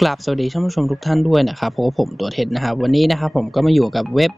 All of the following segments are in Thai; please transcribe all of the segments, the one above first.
กราบสวัสดีท่านผู้ชมทุกท่านด้วยนะครับเพราะว่าผมตัวเท็ดนะครับวันนี้นะครับผมก็มาอยู่กับเว็บ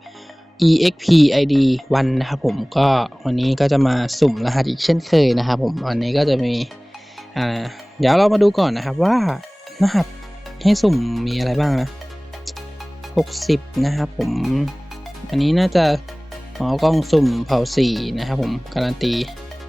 exp id 1นะครับผมก็วันนี้ก็จะมาสุ่มรหัสอีกเช่นเคยนะครับผมวันนี้ก็จะมีอ่าเดี๋ยวเรามาดูก่อนนะครับว่ารหัสให้สุ่มมีอะไรบ้างนะ 60 นะครับผม อันนี้น่าจะอ๋อกล้องสุ่มเผาสีนะครับผมการันตี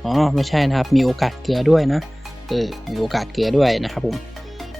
อ๋อไม่ใช่นะครับมีโอกาสเกลือด้วยนะเออมีโอกาสเกลือด้วยนะครับผม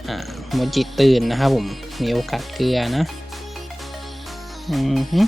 อ่าโมจิตื่นนะครับผมมีโอกาสเกลือนะอือฮึ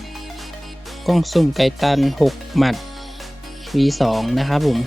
กล้องสุ่มไก่ตัน 6 หมัด V2 นะครับผม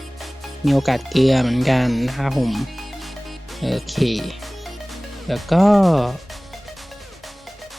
มีโอกาสเกลือเหมือนกันนะครับผมโอเค แล้วก็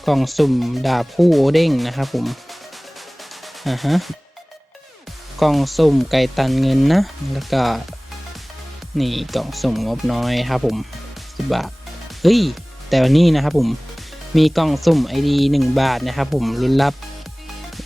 กล่องสุ่มดาบผู้โอเด้งนะครับผมอ่าฮะกล่องสุ่มไก่ตันเงินนะ แล้วก็ นี่กล่องสุ่มงบน้อยครับผม10บาท เฮ้ย แต่วันนี้นะครับผมมีกล่องสุ่ม ID 1 บาทนะครับผมลุ้นรับ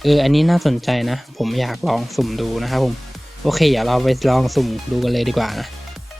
เอออันนี้น่าสนใจนะ ผมอยากลองสุ่มดูนะครับผมโอเคเดี๋ยวเราไปลองสุ่มดูกันเลยดีกว่านะ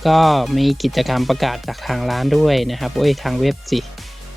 ก็มีกิจกรรมประกาศจากทางร้านด้วยนะครับโอ้ยทางเว็บสิ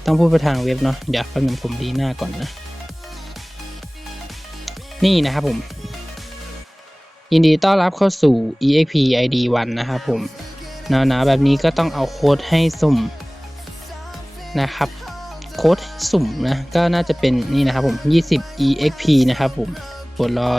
ต้องพูดไปทางเว็บเนาะเดี๋ยวแป๊บนึงผมดีหน้าก่อนนะ นี่นะครับผม ยินดีต้อนรับเข้าสู่ exp id 1นะครับผมหนาวๆแบบนี้ก็ต้องเอาโค้ดให้สุ่ม นะครับโค้ดสุ่มนะก็น่าจะเป็นนี่นะครับผม 20 exp นะครับผมโปรดรอ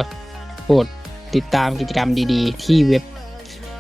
โปรดติดตามกิจกรรมดีๆ ที่เว็บ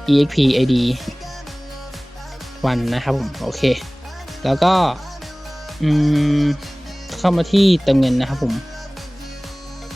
exp id วันนะครับผมโอเค แล้วก็อืมเข้ามาที่เติมเงินนะครับผม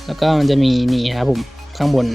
แล้วก็มันจะมีนี่ครับผมข้างบน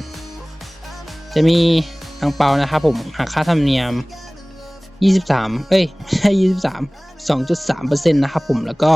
จะมีอังเปานะครับผมหักค่าธรรมเนียม 23 เอ้ยไม่ใช่23 2.3%นะครับผมแล้วก็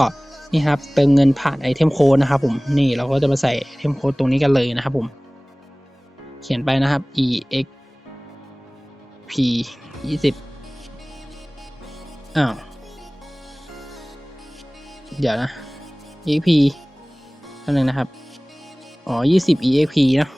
นี่ครับเติมเงินผ่านไอเทมโค้ดนะครับผมนี่เราก็จะมาใส่ไอเทมโค้ดตรงนี้กันเลยนะครับผม เขียนไปนะครับ e x p 20อ้าวเดี๋ยวนะ e x p อันนึงนะครับ อ๋อ 20 e x p นะ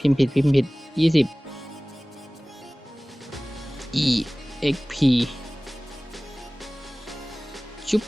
พิมพ์ผิดพิมพ์ผิด 20 e xp ชุบ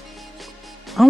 เอ้า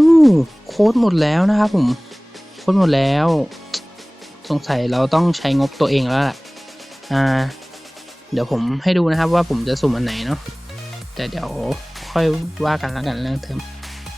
โค้ดหมดแล้วนะครับผม โค้ดหมดแล้ว สงสัยเราต้องใช้งบตัวเองแล้วล่ะ อ่า เดี๋ยวผมให้ดูนะครับว่าผมจะสุ่มอันไหนเนาะ แต่เดี๋ยวค่อยว่ากันแล้วกันเรื่องเทอม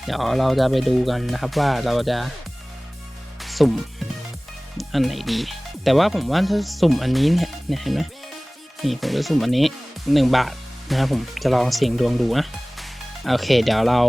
เดี๋ยวเราจะไปดูกันนะครับว่าเราจะสุ่มอันไหนดี แต่ว่าผมว่าถ้าสุ่มอันนี้เนี่ยเนี่ยเห็นไหมนี่ผมจะสุ่มอันนี้ หนึ่งบาทนะครับผมจะลองเสี่ยงดวงดูนะ โอเค เดี๋ยวเรา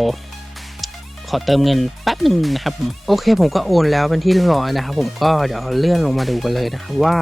ขอเติมเงินแป๊บหนึ่งนะครับผมโอเค ผมก็โอนแล้วเป็นที่เรียบร้อยนะครับผมก็เดี๋ยวเลื่อนลงมาดูกันเลยนะครับว่า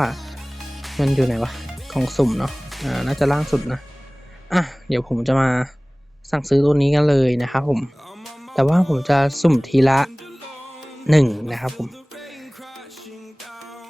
มันอยู่ไหนวะของสุ่มเนาะอ่าน่าจะล่างสุดนะอะเดี๋ยวผมจะมาสั่งซื้อตัวนี้กันเลยนะครับผม แต่ว่าผมจะสุ่มทีละหนึ่งนะครับผม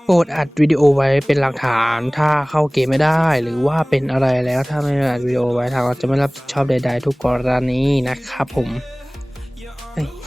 โปรดอัดวิดีโอไว้เป็นหลักฐานถ้าเข้าเกมไม่ได้ หรือว่าเป็นอะไรแล้วถ้าไม่อัดวิดีโอไว้ทางเราจะไม่รับผิดชอบใด ๆ ทุกกรณีนะครับผม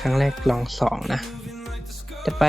ครั้งแรกลองสองนะ จะไป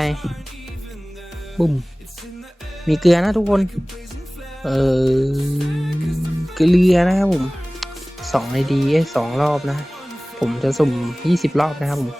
บุ้มมีเกลือนะทุกคน เออเกลือนะครับผมสองไอดีสองรอบนะ ผมจะสุ่มยี่สิบรอบนะครับผม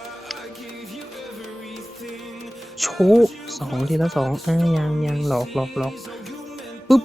ชว์สองทีละสองอ่ายังยังหลอกหลอกหลอกปุ๊บ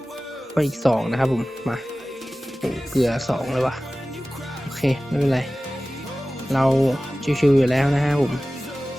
ไปอีกสองนะครับผมมาโอ้เกลือสองเลยวะโอเคไม่เป็นไร เราชิวๆอยู่แล้วนะฮะผม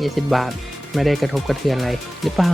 ยี่สิบบาทไม่ได้กระทบกระเทือนอะไรหรือเปล่า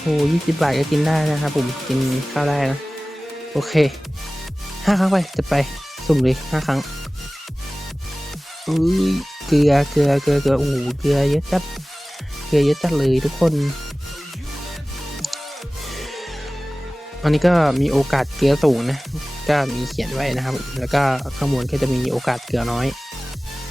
โอ้ยี่สิบบาทก็กินได้นะครับผมกินข้าวได้นะ โอเคห้าครั้งไปจะไปสุ่มเลยห้าครั้งอุ้ยเกลือเกลือเกลือเกลือโอ้โหเกลือเยอะจัด เกลือเยอะจัดเลยทุกคน อันนี้ก็มีโอกาสเกลือสูงนะก็มีเขียนไว้นะครับ แล้วก็ข้างบนก็จะมีโอกาสเกลือน้อย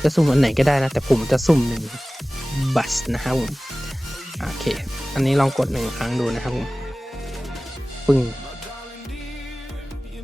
จะสุ่มอันไหนก็ได้นะ แต่ผมจะสุ่มหนึ่งบัสนะครับผมโอเค อันนี้ลองกดหนึ่งครั้งดูนะครับผมปึ้ง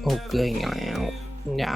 โอ้เกลืออีกแล้วอย่า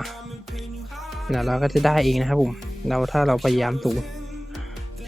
แล้วเราก็จะได้เองนะครับผม เราถ้าเราพยายามสูง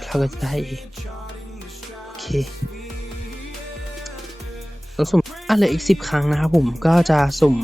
เราก็จะได้เอง แล้วสุ่มอะเหลืออีกสิบครั้งนะครับผมก็จะสุ่ม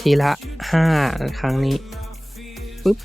ทีละห้าครั้งนี้ปุ๊บ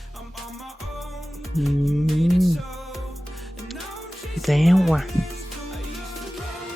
อืมแล้วว่ะ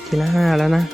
ทีละห้าแล้วนะ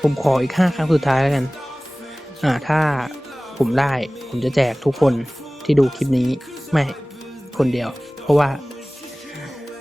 ผมขออีกห้าครั้งสุดท้ายแล้วกัน อ่าถ้าผมได้ ผมจะแจกทุกคนที่ดูคลิปนี้ ไม่ คนเดียว เพราะว่า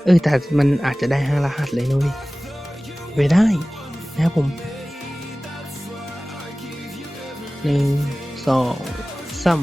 เออแต่มันอาจจะได้ห้ารหัสเลยนุ้ย ไปได้นะครับผมหนึ่งสองสาม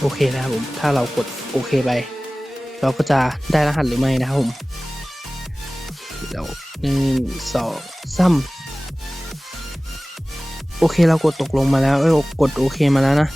โอเคนะครับผม ถ้าเรากดโอเคไป เราก็จะได้รหัสหรือไม่นะครับผมเราหนึ่งสองสามโอเคเรากดตกลงมาแล้วเอ้ยกดโอเคมาแล้วนะ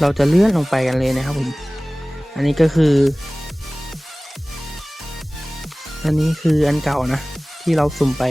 เราจะเลื่อนลงไปกันเลยนะครับผม อันนี้ก็คือ อันนี้คืออันเก่านะ ที่เราสุ่มไป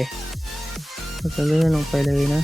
เราจะเลื่อนลงไปเลยนะ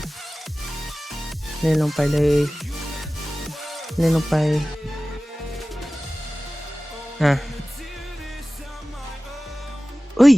เล่นลงไปเลย เล่นลงไป อะเอ้ย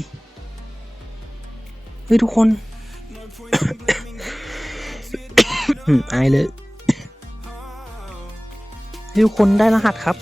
เฮ้ยทุกคนอืมอายเลยทุกคนได้รหัสครับ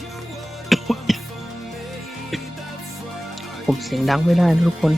ผมเสียงดังไม่ได้นะทุกคน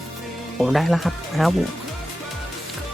ผมได้รหัสนะครับผม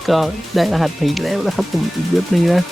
ก็ได้รหัสไปอีกแล้วนะครับ ผมอีกเว็บนึงนะ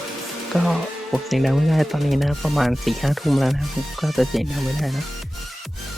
ก็ผมเสียงดังไม่ได้ตอนนี้นะประมาณสี่ห้าทุ่มแล้วนะผมก็จะเสียงดังไม่ได้นะ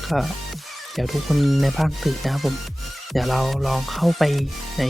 ก็เดี๋ยวทุกคนในบ้านตื่นนะครับผม เดี๋ยวเราลองเข้าไปใน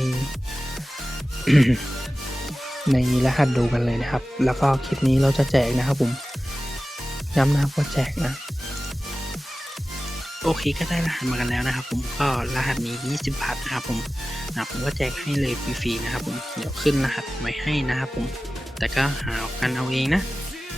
ในรหัสดูกันเลยนะครับ แล้วก็คลิปนี้เราจะแจกนะครับผมย้ำนะครับว่าแจกนะ โอเคก็ได้รหัสมากันแล้วนะครับ ผมก็รหัสนี้ 20 บาทนะครับผมนะผมก็แจกให้เลยฟรีๆนะครับผมเดี๋ยวขึ้นรหัสไว้ให้นะครับผม แต่ก็หากันเอาเองนะ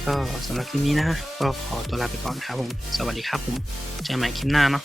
ก็สำหรับคลิปนี้นะก็ขอตัวลาไปก่อนครับผม สวัสดีครับผมเจอกันใหม่คลิปหน้าเนาะ